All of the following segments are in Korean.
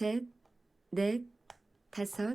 셋, 넷, 다섯,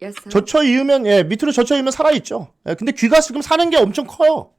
여섯. 젖혀 이으면 예 밑으로 젖혀 이으면 살아 있죠. 예, 근데 귀가 지금 사는 게 엄청 커요.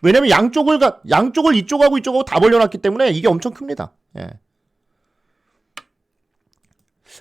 왜냐면 양쪽을 가, 양쪽을 이쪽하고 이쪽하고 다 벌려놨기 때문에 이게 엄청 큽니다. 예.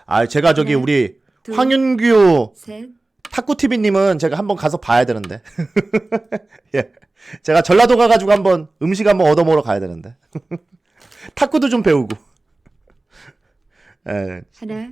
아 제가 저기 하나, 우리 둘, 황윤규 셋, 탁구 TV님은 제가 한번 가서 봐야 되는데. 예. 제가 전라도 가가지고 한번 음식 한번 얻어 먹으러 가야 되는데. 탁구도 좀 배우고. 예. 하나,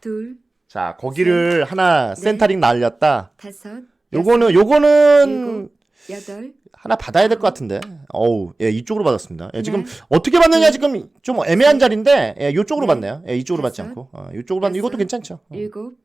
둘, 자 거기를 하나 넷, 센터링 날렸다. 다섯, 요거는 요거는 여덟, 하나 받아야 될 것 같은데. 어우, 예, 이쪽으로 받았습니다. 예, 지금 하나, 어떻게 받느냐 둘, 지금 좀 애매한 자리인데, 예, 요쪽으로 넷, 받네요. 예, 이쪽으로 받지 다섯, 않고. 어, 이쪽으로 받는 이것도 여섯, 괜찮죠. 어. 일곱,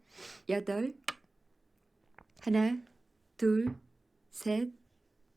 여덟, 하나, 둘, 셋,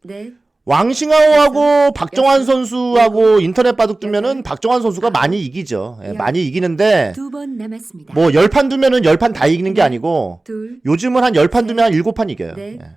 넷, 왕싱하오하고 박정환 여섯, 선수하고 인터넷 바둑 두면은 박정환 선수가 많이 이기죠. 예, 열. 많이 이기는데 두 번 남았습니다. 뭐 열 판 두면은 열 판 다 이기는 게 아니고 둘, 요즘은 한 열 판 두면 한 일곱 판 이겨요. 넷, 예.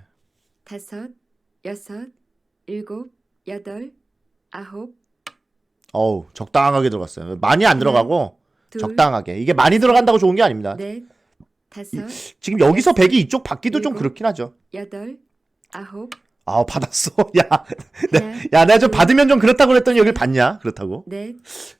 다섯, 여섯, 일곱, 여덟, 아홉, 어우, 적당하게 들어갔어요. 많이 안 들어가고 둘, 적당하게. 이게 많이 들어간다고 좋은 게 아닙니다. 넷, 다섯, 지금 여기서 백이 이쪽 받기도 좀 그렇긴 하죠. 여덟, 아홉, 아, 받았어. 야, 하나, 야, 내가 좀 둘, 받으면 좀 그렇다고 그랬더니 여길 받냐? 그렇다고. 넷,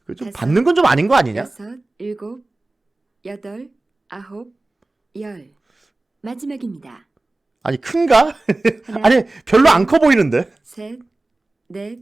그좀 다섯, 받는 건 좀 아닌 거 아니냐? 여섯, 일곱, 여덟, 아홉, 열. 마지막입니다. 아니, 큰가? 하나, 아니, 별로 안 커 보이는데. 셋, 넷,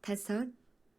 다섯,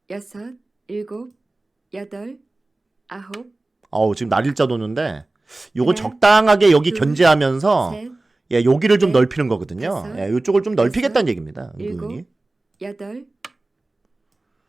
여섯, 일곱, 여덟, 아홉, 어우, 지금 날일자 도는데 요거 하나, 적당하게 여기 둘, 견제하면서 셋, 예, 여기를 좀 넷, 넓히는 거거든요. 다섯, 예, 요쪽을 좀 넓히겠다는 얘기입니다. 일곱, 은근히. 여덟,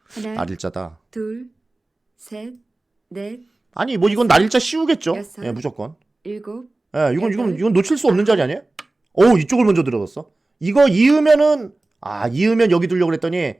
하나, 날일자다. 둘, 셋, 넷, 아니, 뭐 이건 날일자 씌우겠죠? 여섯, 예, 무조건. 일곱, 예, 이건 이건 여덟, 이건 놓칠 수 없는 자리 아니에요? 오, 이쪽을 먼저 들어갔어. 이거 이으면은 아, 이으면 여기 두려고 그랬더니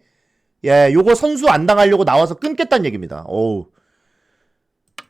예, 요거 선수 안 당하려고 나와서 끊겠다는 얘기입니다. 오우.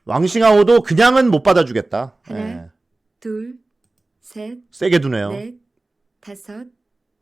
왕싱하오도 그냥은 못 받아주겠다. 예, 하나, 둘, 셋, 세게 두네요. 넷, 다섯,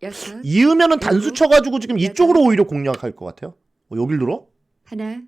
여섯, 이으면은 단수 쳐가지고 지금 이쪽으로. 오히려 공략할 것 같아요. 어, 여길 들어? 하나,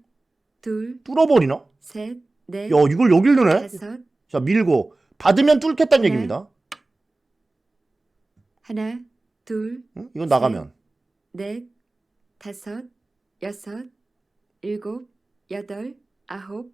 둘, 뚫어버리나? 셋, 넷, 야, 이걸 여길 넣네? 다섯, 자, 밀고. 받으면 뚫겠다는 네. 얘기입니다. 하나, 둘, 응? 이건 나가면. 넷, 다섯, 여섯, 일곱, 여덟, 아홉,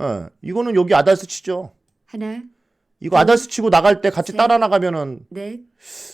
예, 이거는 여기 아달스 치죠. 하나, 이거 둘, 아달스 치고 나갈 때 같이 셋, 따라 나가면은 넷,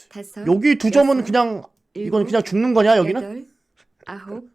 다섯, 여기 두 점은 여섯, 그냥 이건 일곱, 그냥 죽는 거냐 여기는? 여덟, 아홉,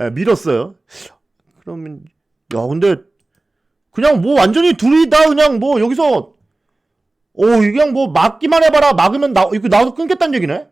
예, 밀었어요. 그러면 야 근데 그냥 뭐 완전히 둘이 다 그냥 뭐 여기서 오 그냥 뭐 막기만 해봐라 막으면 나 이거 나도 끊겠다는 얘기네.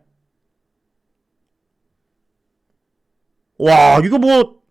와 이거 뭐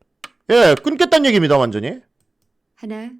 예 끊겠다는 얘기입니다 완전히. 하나,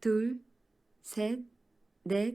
둘, 셋, 넷,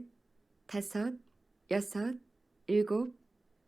다섯, 여섯, 일곱,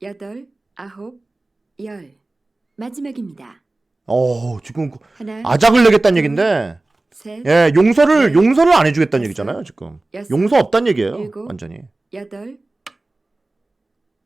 여덟, 아홉, 열. 마지막입니다. 어 지금 하나, 아작을 내겠다는 얘긴데 셋, 예 용서를 넷, 용서를 안 해주겠다는 얘기잖아요 지금. 여섯, 용서 없다는 얘기예요 일곱. 완전히. 여덟,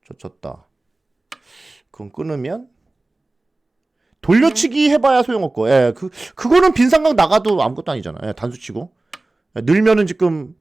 젖혔다. 그건 끊으면 돌려치기 해봐야 소용없고, 예, 그 그거는 빈 삼각 나가도 아무것도 아니잖아. 예, 단수 치고 예, 늘면은 지금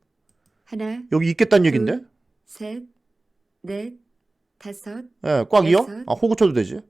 하나, 여기 있겠다는 얘긴데, 둘, 셋, 넷, 다섯, 예, 꽉이요? 여섯. 아 호구 쳐도 되지.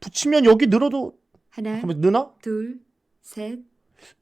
붙이면 여기 늘어도 하나, 한번 느나? 둘, 셋,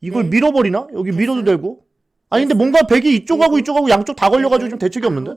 이걸 넷, 밀어버리나? 여기 밀어도 다섯, 되고. 아니 근데 뭔가 백이 이쪽하고 이쪽하고 양쪽 다 걸려가지고 좀 대책이 없는데?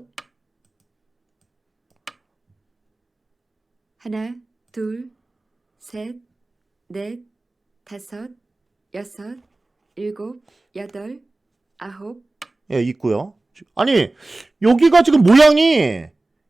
하나, 둘, 셋, 넷, 다섯, 여섯, 일곱, 여덟, 아홉, 예, 있고요. 아니, 여기가 지금 모양이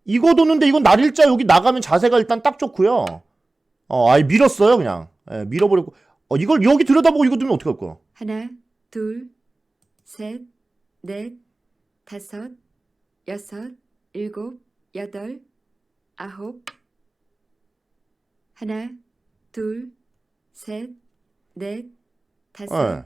이거 도는데 이건 날일자 여기 나가면 자세가 일단 딱 좋고요. 어, 아예 밀었어요, 그냥. 예, 밀어버리고. 어, 이걸 여기 들여다보고 이거 두면 어떡할 거야? 하나, 둘, 셋, 넷, 다섯, 여섯, 일곱, 여덟, 아홉, 하나, 둘, 셋, 넷, 다섯,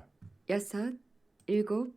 예. 여섯, 일곱,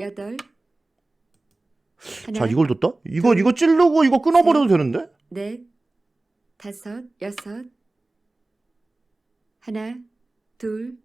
여덟, 하나, 자, 이걸 뒀다? 이거, 이거 찌르고 이거 끊어버려도 되는데? 넷, 다섯, 여섯, 하나, 둘,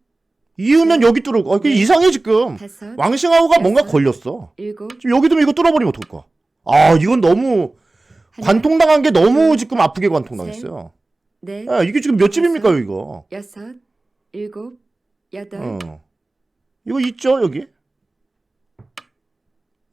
이으면 여기 뚫을 거. 네. 이상해 지금. 다섯, 왕싱하우가 뭔가 여섯. 걸렸어. 일곱, 지금 여기 두면 이거 뚫어버리면 어떡할까? 아 이건 너무 하나, 관통당한 게 너무 둘, 지금 아프게 관통당했어요. 넷, 야, 이게 지금 몇 집입니까 다섯. 이거? 여섯, 일곱, 여덟, 어. 이거 있죠 여기?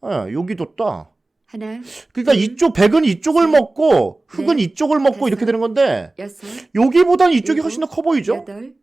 예, 여기 뒀다. 하나, 그러니까 둘, 이쪽 백은 이쪽을 셋, 먹고 흙은 넷, 이쪽을 먹고 이렇게 되는 건데 여섯, 여기보단 이쪽이 일곱, 훨씬 더 커 보이죠? 여덟,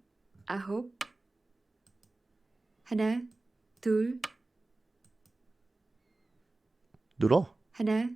아홉, 하나, 둘, 늘어. 하나,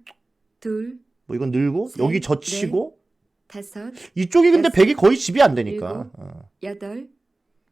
둘, 뭐 이건 늘고 셋, 여기 젖히고 다섯, 이쪽이 근데 여섯, 백이 거의 집이 안 되니까. 일곱. 어. 여덟,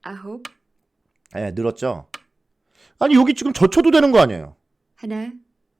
아홉, 예, 늘었죠. 아니 여기 지금 젖혀도 되는 거 아니에요? 하나,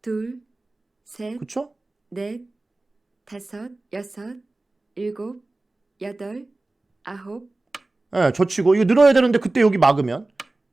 둘, 셋, 그렇죠? 넷, 다섯, 여섯, 일곱, 여덟, 아홉, 예, 젖히고 이거 늘어야 되는데 그때 여기 막으면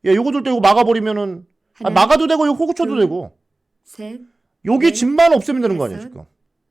예, 요거 둘때 이거 막아버리면은 아, 하나, 막아도 되고 이거 호구 쳐도 둘, 되고 셋, 여기 넷, 집만 없애면 되는 거 아니에요 다섯, 지금?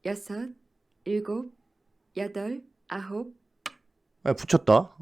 여섯, 일곱, 여덟, 아홉, 예, 붙였다.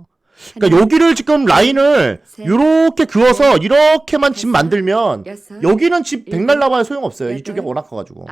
그러니까 여기를 지금 라인을 셋, 이렇게 그어서 이렇게만 집 만들면 여기는 집 백날 나봐야 소용없어요. 이쪽이 워낙 커가지고.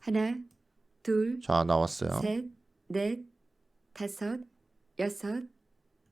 하나, 둘, 자 나왔어요. 셋, 넷, 다섯, 여섯,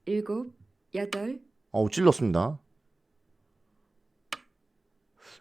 일곱, 여덟, 어우 찔렀습니다.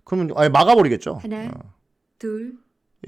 그러면 아예 막아버리겠죠. 하나, 어. 둘,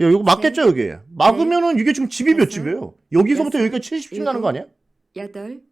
예, 이거 막겠죠 여기. 막으면은 이게 지금 집이 몇 집이에요? 여기서부터 여기까지 70집 나는 거 아니야? 여덟,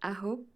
아홉,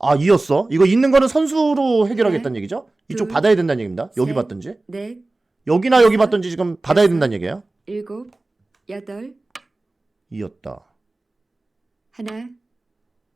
아 이었어. 이거 있는 거는 선수로 해결하겠다는 얘기죠? 이쪽 둘, 받아야 된다는 얘기입니다. 여기 셋, 받든지 넷, 여기나 여기 받든지 지금 받아야 된다는 얘기예요. 일곱, 여덟, 이었다. 하나,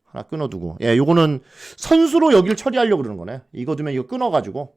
하나 끊어두고. 예, 요거는 선수로 여기를 처리하려고 그러는 거네. 이거 두면 이거 끊어가지고.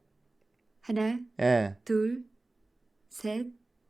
하나, 예, 둘, 셋,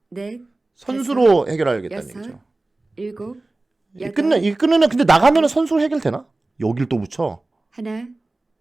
넷, 선수로 해결하겠다는 여섯, 얘기죠. 일곱, 이 끊는 이 끊으면 근데 나가면은 선수로 해결되나? 여길 또 붙여. 하나,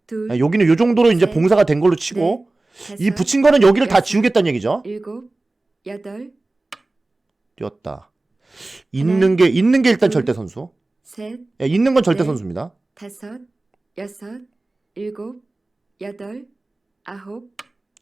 둘, 아, 여기는 요 정도로 이제 셋, 봉사가 된 걸로 치고 다섯, 이 붙인 거는 여기를 다 여섯, 지우겠다는 얘기죠. 일곱, 여덟, 뛰었다. 있는 게 있는 게 일단 둘, 절대 선수. 셋, 예, 있는 건 절대 넷, 선수입니다. 다섯, 여섯, 일곱, 여덟, 아홉,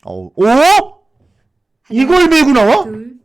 어우. 오! 하나, 이걸 메고 나와? 둘,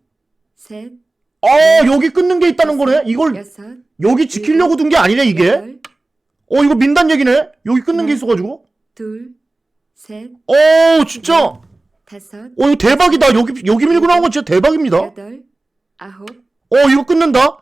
셋, 어, 여기 끊는 게 있다는 거네. 이걸 여섯, 여기 지키려고 둔 게 아니네, 이게. 여덟, 어, 이거 민단 얘기네. 여기 끊는 게 하나, 있어 가지고. 둘, 셋, 어, 진짜. 어, 다섯, 이거 대박이다. 여기 여기 밀고 나온 건 진짜 대박입니다. 여덟, 아홉, 어, 이거 끊는다.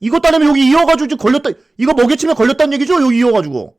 이것 따르면 여기 이어가지고 지금 걸렸다. 이거 먹여치면 걸렸다는 얘기죠? 여기 이어가지고.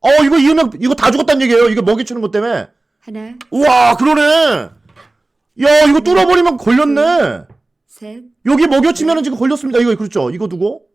어, 이거 이으면 이거 다 죽었다는 얘기예요. 이거 먹여치는 것 때문에. 하나, 우와, 그러네. 야, 이거 뚫어버리면 걸렸네. 셋, 여기 먹여치면은 지금 걸렸습니다. 이거 그렇죠? 이거 두고.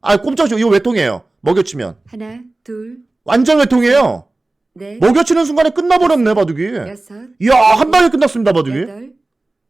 아, 꼼짝이죠. 이거 외통이에요. 먹여치면. 하나, 둘, 완전 외통이에요. 넷, 먹여치는 순간에 끝나버렸네, 바둑이. 여섯, 이야, 한 방에 끝났습니다, 바둑이. 여덟,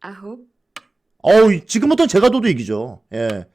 아홉, 어우, 지금부터는 제가 둬도 이기죠. 예.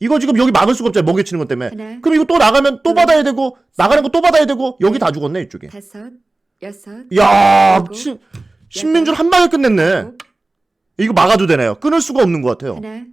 이거 지금 여기 막을 수가 없잖아요. 먹여치는 것 때문에. 하나, 그럼 이거 또 나가면 또 둘, 받아야 되고, 나가는 거 또 받아야 되고, 여기 다 죽었네, 이쪽에. 다섯, 여섯, 이야, 일곱, 신, 신민준 한 방에 끝냈네. 아홉, 이거 막아도 되네요. 끊을 수가 없는 것 같아요. 하나,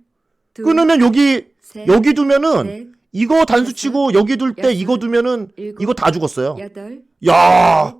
둘, 끊으면 여기, 셋, 여기 두면은, 넷, 이거 단수 치고, 여기 둘 때 여섯, 이거 두면은, 일곱, 이거 다 죽었어요. 여덟, 야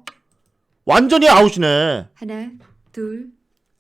완전히 아웃이네. 하나, 둘,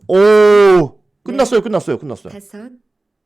오, 끝났어요, 끝났어요, 끝났어요. 다섯,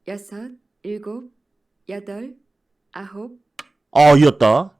여섯, 일곱, 여덟, 아홉, 아, 이었다.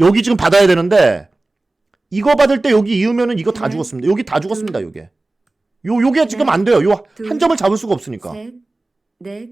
여기 지금 받아야 되는데, 이거 받을 때 여기 이으면은 이거 다 하나, 죽었습니다. 여기 다 죽었습니다, 둘, 요게. 요, 요게 지금 하나, 안 돼요. 요 둘, 한 점을 잡을 수가 없으니까. 셋, 넷,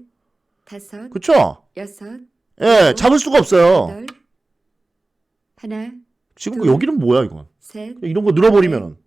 다섯, 그쵸? 여섯, 예, 일곱, 잡을 수가 없어요. 여덟, 하나, 지금 둘, 여기는 뭐야, 이건? 셋, 이런 거 늘어버리면은.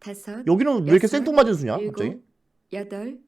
다섯, 여기는 왜 이렇게 여섯, 생뚱맞은 수냐, 갑자기? 일곱, 여덟,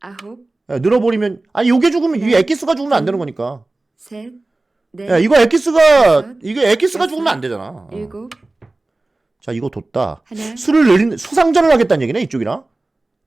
아홉, 예, 늘어버리면, 아니, 요게 죽으면, 이 하나, 엑기스가 죽으면 안 둘, 되는 거니까. 셋, 넷, 예, 이거 엑기스가, 여섯, 이게 엑기스가 죽으면 안 되잖아. 어. 일곱, 자, 이거 뒀다. 하나, 수를 늘린 수상전을 하겠다는 얘기네 이쪽이랑.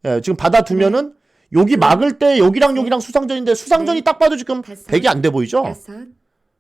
예, 지금 받아두면은 여기 둘, 막을 때 여기랑 셋, 여기랑 수상전인데 수상전이 넷, 딱 봐도 지금 다섯, 백이 안 돼 보이죠? 여섯,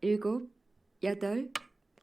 일곱, 여덟,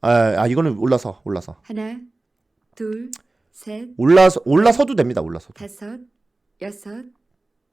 아, 아 이거는 올라서 올라서 하나, 둘, 셋, 올라서 올라서도 됩니다. 올라서. 다섯, 여섯,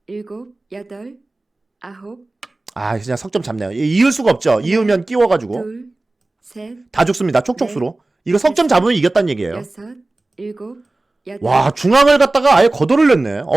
일곱, 여덟, 아홉, 아 그냥 석점 잡네요. 이- 이을 수가 없죠. 이으면 끼워가지고 둘, 셋, 다 죽습니다. 촉촉수로. 이거 석점 잡으면 이겼단 얘기예요. 여섯, 일곱, 여덟, 와 중앙을 갖다가 아예 걷어를 냈네. 어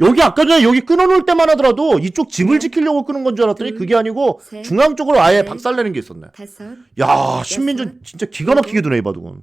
여기 아까 전에 여기 끊어놓을 때만 하더라도 이쪽 집을 지키려고 끊은 건 줄 알았더니 둘, 그게 아니고 셋, 중앙 쪽으로 아예 넷, 박살내는 게 있었네. 다섯, 야 신민준 진짜 기가 막히게 두네 이 바둑은.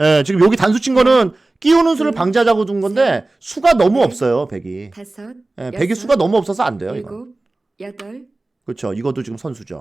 예 지금 여기 단수 친 거는 끼우는 수를 둘, 방지하자고 둔 건데 수가 너무 넷, 없어요 백이. 다섯, 예, 백이 수가 너무 없어서 안 돼요 이거. 일곱, 여덟, 그렇죠. 이것도 지금 선수죠.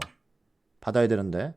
받아야 되는데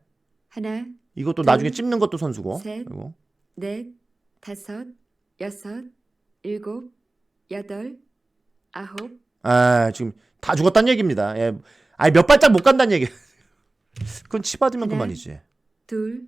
하나, 이것도 둘, 나중에 찝는 것도 선수고. 셋, 그리고 넷, 다섯, 여섯, 일곱, 여덟, 아홉, 아 지금 다 죽었단 얘기입니다. 예, 아니 몇 발짝 못 간다는 얘기. 그건 치 받으면 하나, 그만이지. 둘,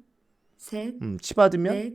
셋, 음, 치 받으면 넷,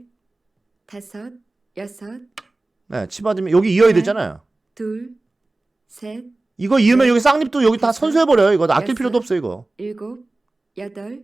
다섯, 여섯, 네, 치 받으면 여기 이어야 하나, 되잖아요. 둘, 셋, 이거 이으면 넷, 여기 쌍립도 여기 다 선수해 버려요. 이거 아낄 필요도 없어 이거. 일곱, 여덟,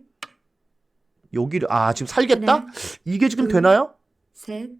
여기를 아 지금 살겠다? 하나, 이게 지금 둘, 되나요? 셋,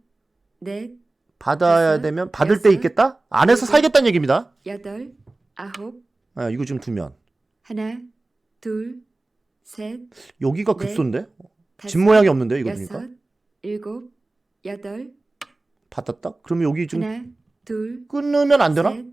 넷, 받아야 다섯, 되면 받을 때 여섯, 있겠다? 안에서 일곱, 살겠다는 얘기입니다. 여덟, 아홉, 아, 이거 지금 두면 하나, 둘, 셋, 여기가 넷, 급소인데 다섯, 집 모양이 없는데 이거 여섯, 보니까 일곱, 여덟, 받았다? 그러면 여기 지금 하나, 둘, 끊으면 안 되나? 셋,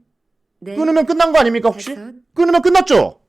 넷, 끊으면 끝난 거 아닙니까 혹시? 다섯, 끊으면 끝났죠?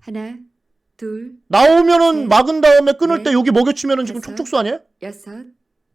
하나, 둘, 나오면은 셋, 막은 다음에 끊을 넷, 때 여기 먹여치면은 지금 촉촉수 아니에요? 여섯,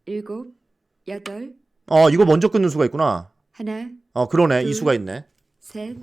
일곱, 여덟, 어 이거 먼저 끊는 수가 있구나. 하나, 어 그러네 이 둘, 수가 있네. 셋,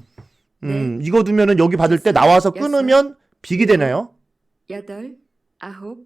음 이거 두면은 여기 받을 때 여섯, 나와서 끊으면 빅이 되네요. 여덟, 아홉,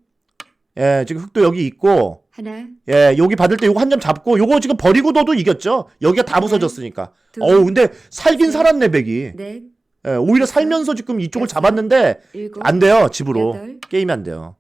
예 지금 흑도 여기 있고 하나, 예 여기 받을 때 요거 한 점 잡고 요거 지금 버리고 둬도 이겼죠. 여기가 다 부서졌으니까. 둘, 어우 근데 살긴 셋, 살았네 백이. 넷, 예, 오히려 여섯, 살면서 지금 이쪽을 여섯, 잡았는데 일곱, 안 돼요 집으로 여덟, 게임이 안 돼요.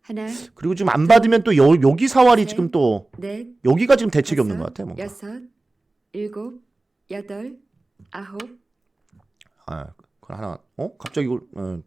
하나, 그리고 지금 안 받으면 또 여, 여기 사활이 셋, 지금 또 넷, 여기가 지금 대책이 없는 것 같아 뭔가. 여섯, 일곱, 여덟, 아홉, 아, 그건 하나. 어? 갑자기 이걸 어,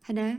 하나,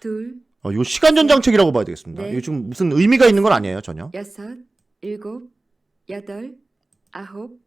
둘, 어, 이거 시간 전장책이라고 봐야 되겠습니다. 네. 이거 지금 무슨 의미가 있는 건 아니에요, 전혀. 여섯, 일곱, 여덟, 아홉,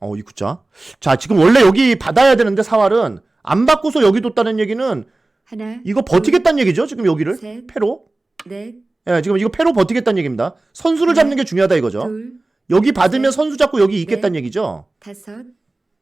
어, 이 구자. 자, 지금 원래 여기 받아야 되는데 사활은 안 받고서 여기 뒀다는 얘기는 하나, 이거 버티겠다는 얘기죠, 지금 여기를. 셋, 패로. 넷, 예, 지금 이거 패로 버티겠다는 얘기입니다. 선수를 네. 잡는 게 중요하다 이거죠. 둘, 여기 받으면 셋, 선수 잡고 여기 있겠다는 얘기죠. 다섯,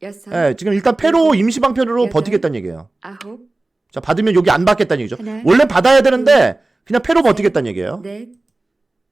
여섯, 예, 지금 일단 패로 임시 방편으로 여덟, 버티겠다는 얘기예요. 아홉, 자, 받으면 여기 안 받겠다는 얘기죠. 하나, 원래 받아야 되는데 그냥 패로 셋, 버티겠다는 얘기예요. 넷,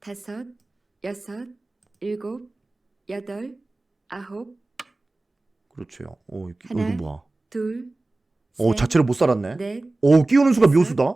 다섯, 여섯, 일곱, 여덟, 아홉, 그렇죠. 어, 이거 하나, 뭐야? 둘, 어, 셋, 자체를 못 살았네. 넷, 오 끼우는 수가. 묘수다.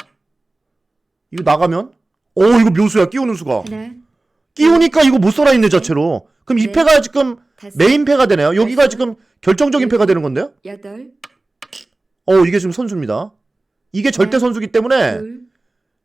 이거 나가면 오 이거 묘수야 끼우는 수가. 하나, 끼우니까 이거 못 살아 있네 자체로. 그럼 이 네. 패가 지금 다섯, 메인 패가 되네요. 여기가. 지금 결정적인 패가 되는 건데요. 여덟, 어 이게 지금 선수입니다. 이게 절대 선수기 때문에 둘,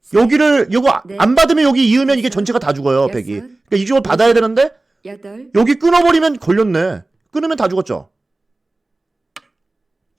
셋, 여기를 이거 아- 넷, 안 받으면 여기 이으면 이게 전체가 다 죽어요 여섯, 백이. 그러니까 이쪽을 받아야 되는데 여덟, 여기 끊어버리면 걸렸네. 끊으면 다 죽었죠.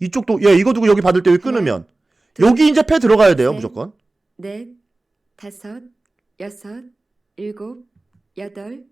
이쪽도 예 이거 두고 여기 받을 때 여기 끊으면 둘, 여기 이제 패 들어가야 돼요 셋, 무조건. 넷, 다섯, 여섯, 일곱, 여덟,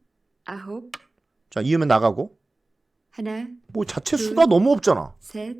아홉, 자 이으면 나가고 하나, 뭐 자체 둘, 수가 너무 없잖아. 셋,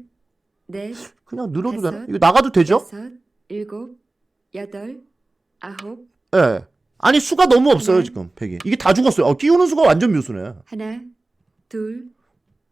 넷, 그냥 늘어도 다섯, 되나? 이거 나가도 되죠? 여섯, 일곱, 여덟, 아홉, 예. 아니 수가 너무 없어요 네. 지금 백이. 이게 다 죽었어요. 어, 끼우는 수가 완전 묘수네. 하나, 둘,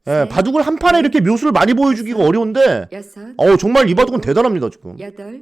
예, 셋, 바둑을 한 판에 넷, 이렇게 묘수를 많이 보여주기가 어려운데, 여섯, 어 정말 이 바둑은 대단합니다 지금. 여덟,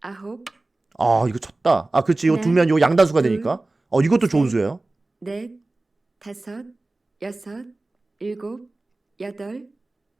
아홉, 아 이거 쳤다. 아 그렇지 이거 하나, 두면 이거 양단수가 둘, 되니까. 어 이것도 좋은 셋, 수예요. 넷, 다섯, 여섯, 일곱, 여덟,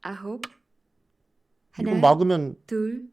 아홉, 이거 막으면 둘,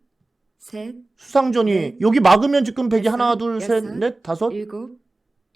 셋, 수상전이 넷, 여기 막으면 지금 백이 하나 둘셋 여섯, 넷 다섯 일곱,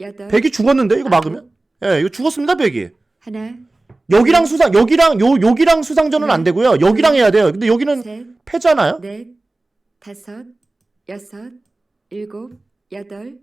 여덟, 백이 죽었는데 이거 막으면? 예 이거 죽었습니다 백이. 하나, 여기랑 수상 여기랑 요 여기랑 수상전은 네. 안 되고요. 여기랑 해야 돼요. 근데 여기는 셋, 패잖아요. 넷, 다섯, 여섯, 일곱, 여덟,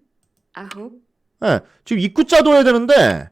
아홉, 예, 지금 입구자도 해야 되는데,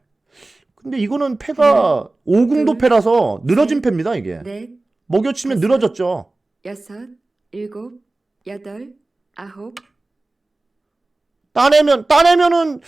근데 이거는 패가 오궁도 둘, 패라서 늘어진 셋, 패입니다, 이게. 넷, 먹여치면 다섯, 늘어졌죠. 여섯, 일곱, 여덟, 아홉, 따내면, 따내면은,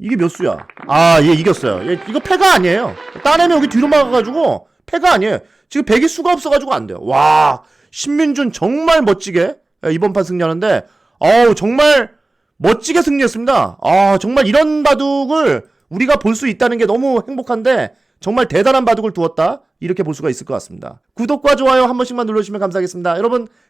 이게 몇 수야? 아, 얘 이겼어요. 얘, 이거 패가 아니에요. 따내면 여기 뒤로 막아가지고, 패가 아니에요. 지금 백이 수가 없어가지고 안 돼요. 와, 신민준 정말 멋지게 예, 이번 판 승리하는데, 어우, 정말 멋지게 승리했습니다. 아, 정말 이런 바둑을 우리가 볼 수 있다는 게 너무 행복한데 정말 대단한 바둑을 두었다. 이렇게 볼 수가 있을 것 같습니다. 구독과 좋아요 한 번씩만 눌러주시면 감사하겠습니다. 여러분,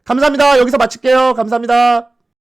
감사합니다. 여기서 마칠게요. 감사합니다.